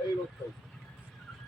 এই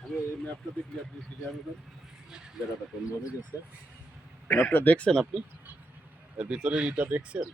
আমি এই ম্যাপটা আপনি গেছে ম্যাপটা দেখছেন আপনি? এর ভিতরে এটা দেখছেন?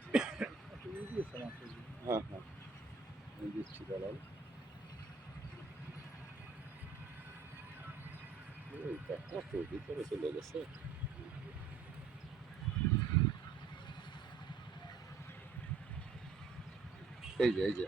হ্যাঁ হ্যাঁ। দিচ্ছি দাঁড়ান এইটা কত ভিতরে চলে গেছে। এই যে এই যে।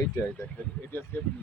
এইটাই দেখেন এটা সেভেন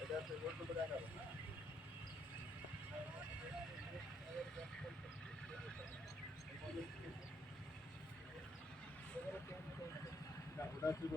ওটা হচ্ছে ঠিক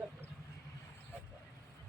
আছে আচ্ছা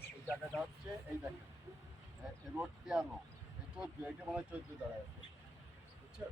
এই জায়গাটা হচ্ছে এই দেখেন রোড তেরো এই চোদ্দ এইটা মানে হয় চোদ্দ দাঁড়ায় আছে বুঝছেন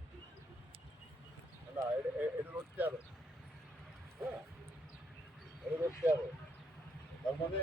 না এটা রোড তেরো হ্যাঁ এটা রোড তেরো তার মানে